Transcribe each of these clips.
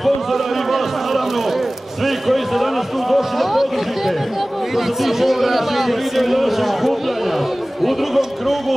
sponzora i vas naravno, svi koji ste danas tu došli da podržite. Što se tiče ove naše video i našeg skupljanja, u drugom krugu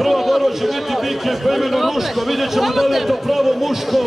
prva borba će biti bike po imenu Ruško. Vidjet ćemo da li je to pravo muško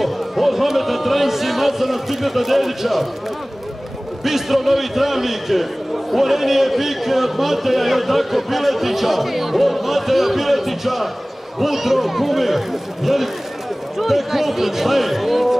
od Hameta Transi i Macana Dedića. Bistro Novi Travnik. U areni je bike od Mateja, jel tako, Biletića. Od Mateja Biletića. Butro, kume.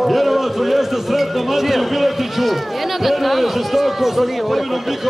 Vjerovatno jeste sretno Mateju Biletiću. Krenuo je žestoko sa kupovinom bika.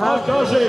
A kaže,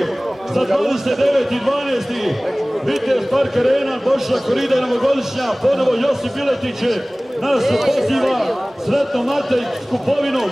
za 29. i 12. Vitez Park Arena, Boša Korida i Novogodišnja, ponovo Josip Biletić nas poziva sretno Matej s kupovinom.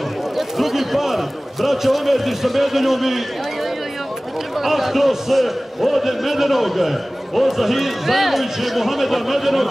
Drugi par, braća Omerti sa Medeljom i Aktros od Medenog, od Zajmović i Mohameda Medenog.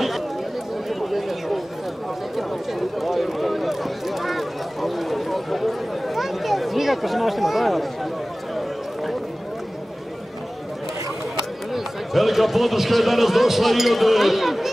Nikako se nosimo, da Velika podrška je danas došla i od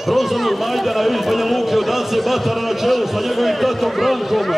Brozanog Majdana iz Banja Luke, od Acije Batara na čelu sa njegovim tatom Brankom,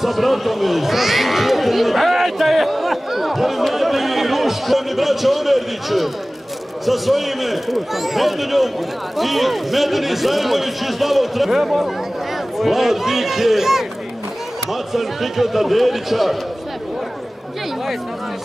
sa bratom i sa svim prijateljima. Ejte je! Medeni Ruškom i braća Omerdić sa svojim Medeljom i Medeni Zajmović iz Davog Treba. Vlad Bik je Macan Fikrata Dedića,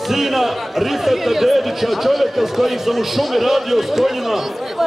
sina Rifeta Dedića, čovjeka s kojim sam u šumi radio s konjima,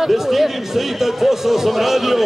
ne stigim se i taj posao sam radio.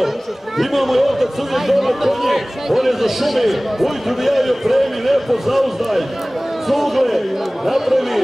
Imamo i otac uvijek dole konje, on je za šume, ujutru bi javio premi, lijepo zauzdaj, cugle, napravi,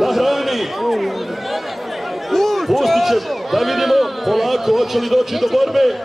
nahrani. Pustit će, da vidimo, polako, hoće li doći do borbe.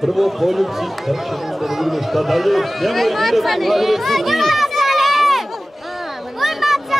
Prvo poljubci, kad ćemo da vidimo šta dalje. Nemoj dirati, glavne crti.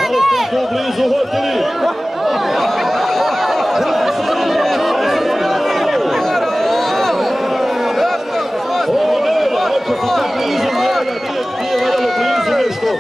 Malo ste tu blizu hoteli. Ovo ne valja, ako ste tu blizu, ne valja, nije, nije valjalo blizu nešto.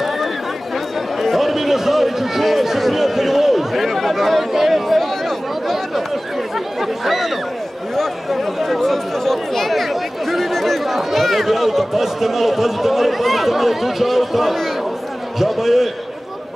Armine Zariću, čuvaj se prijatelju moj. Da ne bi auta, pazite malo, pazite malo, pazite malo, tuđa auta. Džaba je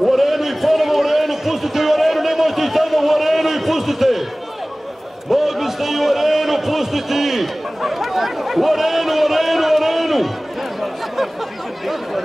u arenu i ponovo u arenu, pustite u arenu, nemojte ih tamo u arenu i pustite. Mogli ste i u arenu pustiti. U arenu, u arenu, u arenu.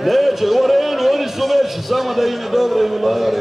Neće, u arenu, oni su već, samo da im je dobro i ulare.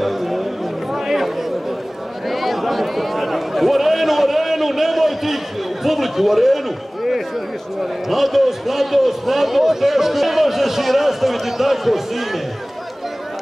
U arenu, u arenu, nemojte ih u publiku, u arenu. Mladost, mladost, mladost, teško ne možeš i rastaviti tako, sine.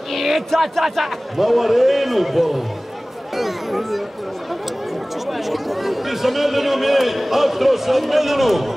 I ca, ca, ca! Ma u arenu, bol. Sa Medenom je Aktros od Medenu.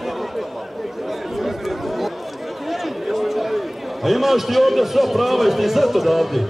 A imaš ti ovdje sva prava, jesi ti zato davdi?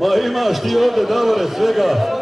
Ma imaš ti ovdje davore svega.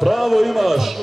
Pravo imaš.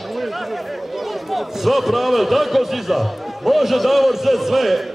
Sva prava, tako Ziza? Može Davor sve sve.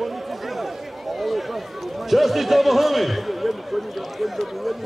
Čestite Mohami.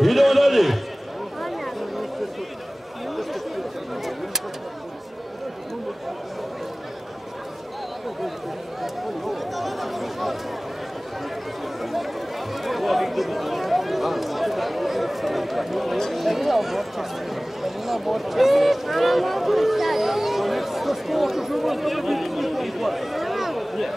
Idemo dalje.